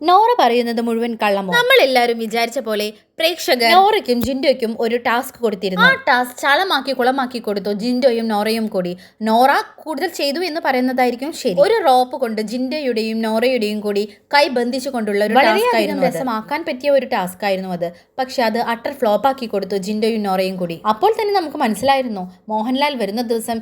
നോറ പറയുന്നത് മുഴുവൻ കള്ളമോ? നമ്മൾ എല്ലാവരും വിചാരിച്ച പോലെ പ്രേക്ഷകർ നോറയ്ക്കും ജിൻഡോയ്ക്കും ഒരു ടാസ്ക് കൊടുത്തിരുന്നു. ആ ടാസ്ക് ചളമാക്കി കുളമാക്കി കൊടുത്തു. ജിൻഡോയും നോറയും കൂടി. നോറ കൂടുതൽ ചെയ്തു എന്ന് പറയുന്നതായിരിക്കും ശരി. ഒരു റോപ്പ് കൊണ്ട് ജിൻഡോയുടെയും നോറയുടെയും കൂടി കൈ ബന്ധിച്ചു കൊണ്ടുള്ള ഒരു ടാസ്ക് വളരെയധികം ആയിരുന്നു അത്. രസമാക്കാൻ പറ്റിയ ഒരു ടാസ്ക് ആയിരുന്നു അത്. പക്ഷെ അത് അട്ടർ ഫ്ലോപ്പ് ആക്കി കൊടുത്തു ജിൻഡോയും നോറയും കൂടി. അപ്പോൾ തന്നെ നമുക്ക് മനസ്സിലായിരുന്നു. മോഹൻലാൽ വരുന്ന ദിവസം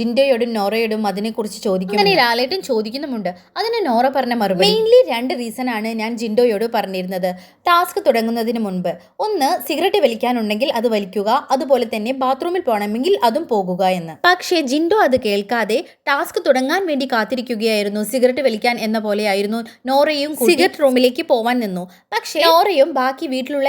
ജിൻഡോയോടും നോറയോടും അതിനെക്കുറിച്ച് ചോദിക്കും അങ്ങനെ ലാലേട്ടൻ ചോദിക്കുന്നുമുണ്ട്. അതിന് നോറ പറഞ്ഞ മറുപടി. മെയിൻലി രണ്ട് റീസൺ ആണ് ഞാൻ ജിൻഡോയോട് പറഞ്ഞിരുന്നത്. ടാസ്ക് തുടങ്ങുന്നതിന് മുൻപ്. ഒന്ന് സിഗരറ്റ് വലിക്കാനുണ്ടെങ്കിൽ അത് വലിക്കുക. അതുപോലെ തന്നെ ബാത്റൂമിൽ പോകണമെങ്കിൽ അതും പോകുക എന്ന്. പക്ഷേ ജിൻഡോ അത് കേൾക്കാതെ ടാസ്ക് തുടങ്ങാൻ വേണ്ടി കാത്തിരിക്കുകയായിരുന്നു. സിഗരറ്റ് വലിക്കാൻ എന്ന പോലെയായിരുന്നു നോറയും സിഗരറ്റ് റൂമിലേക്ക് പോവാൻ നിന്നു. പക്ഷേ നോറയും ബാക്കി വീട്ടിലുള്ള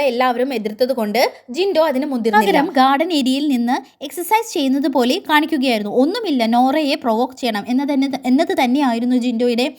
എല്ലാവരും എതിർത്തത് കൊണ്ട് ജിൻഡോ അതിന് മുതിർന്നില്ല. പകരം ഗാർഡൻ ഏരിയയിൽ നിന്ന് എക്സസൈസ് ചെയ്യുന്നത് പോലെ കാണിക്കുകയായിരുന്നു. ഒന്നുമില്ല നോറയെ പ്രൊവോക്ക് ചെയ്യണം എന്നത് തന്നെ- എന്നത് തന്നെയായിരുന്നു ജിൻഡോയുടെ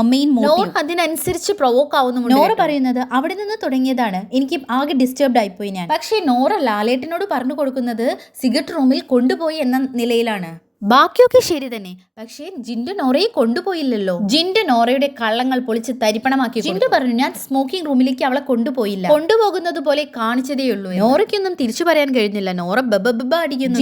മെയിൻ മോട്ടീവ്. അതിനനുസരിച്ച് പ്രൊവോക്ക് ആവുന്നുമുണ്ട് നോറ. പറയുന്നത് അവിടെ നിന്ന് തുടങ്ങിയതാണ്. എനിക്ക് ആകെ ഡിസ്റ്റർബ്ഡ് ആയിപ്പോയി ഞാൻ. പക്ഷേ നോറ ലാലേട്ടനോട് പറഞ്ഞു കൊടുക്കുന്നത് സിഗരറ്റ് റൂമിൽ കൊണ്ടുപോയി എന്ന നിലയിലാണ്. ബാക്കിയൊക്കെ ശരി തന്നെ. പക്ഷേ ജിൻഡു നോറയെ കൊണ്ടുപോയില്ലല്ലോ. ജിൻഡു നോറയുടെ കള്ളങ്ങൾ പൊളിച്ച് തരിപ്പണമാക്കി ജിൻഡ് പറഞ്ഞു ഞാൻ സ്മോക്കിംഗ് റൂമിലേക്ക് അവളെ കൊണ്ടുപോയില്ല. കൊണ്ടുപോകുന്നത് പോലെ കാണിച്ചതേ ഉള്ളൂ നോറയ്ക്കൊന്നും തിരിച്ചു പറയാൻ കഴിഞ്ഞില്ല. നോറ ബബബബ ബബ അടിക്കുന്നു.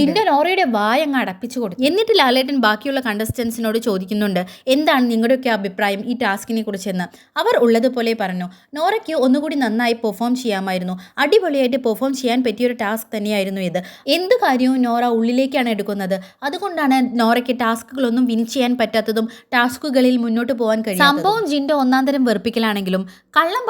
ജിൻഡു നോറയുടെ വായ അങ്ങ് അടപ്പിച്ചു കൊടുത്തു. എന്നിട്ട് ലാലേട്ടൻ ബാക്കിയുള്ള കണ്ടസ്റ്റൻസിനോട് ചോദിക്കുന്നുണ്ട് എന്താണ് നിങ്ങളുടെയൊക്കെ അഭിപ്രായം ഈ ടാസ്കിനെ കുറിച്ചെന്ന്? അവർ ഉള്ളതുപോലെ പറഞ്ഞു നോറയ്ക്ക് ഒന്നുകൂടി നന്നായി പെർഫോം ചെയ്യാമായിരുന്നു. അടിപൊളിയായിട്ട് പെർഫോം ചെയ്യാൻ പറ്റിയ ഒരു ടാസ്ക് തന്നെയായിരുന്നു ഇത്. എന്ത് കാര്യവും നോറ ഉള്ളിലേക്കാണ് എടുക്കുന്നത്. അതുകൊണ്ടാണ് നോറയ്ക്ക് ടാസ്കുകളൊന്നും വിൻ ചെയ്യാൻ പറ്റാത്തതും ടാസ്കുകളിൽ മുന്നോട്ട് പോകാൻ കഴിയും സംഭവം ജിന്റെ ഒന്നാം തരം വെറുപ്പിക്കലാണെങ്കിലും കള്ളം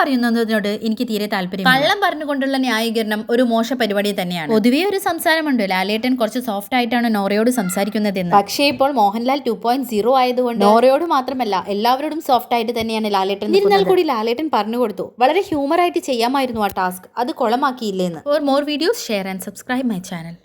പറയുന്നതിനോട് എനിക്ക് തീരെ താല്പര്യം കള്ളം പറഞ്ഞുകൊണ്ടുള്ള ന്യായീകരണം ഒരു മോശ പരിപാടി തന്നെയാണ്. പൊതുവേ ഒരു സംസാരമുണ്ട്. ലാലേട്ടൻ കുറച്ച് സോഫ്റ്റ് ആയിട്ടാണ് നോറയോട് സംസാരിക്കുന്നതെന്ന്. പക്ഷേ ഇപ്പോൾ മോഹൻലാൽ ടു പോയിന്റ് സീറോ ആയതുകൊണ്ട് നോറയോട് മാത്രമല്ല എല്ലാവരോടും സോഫ്റ്റ് ആയിട്ട് തന്നെയാണ് ലാലേട്ടൻ എന്നാൽ കൂടി ലാലേട്ടൻ പറഞ്ഞു കൊടുത്തു. വളരെ ഹ്യൂമർ ആയിട്ട് ചെയ്യാമായിരുന്നു ആ ടാസ്ക് അത് കുളമാക്കിയില്ലേന്ന്. For more videos share and subscribe my channel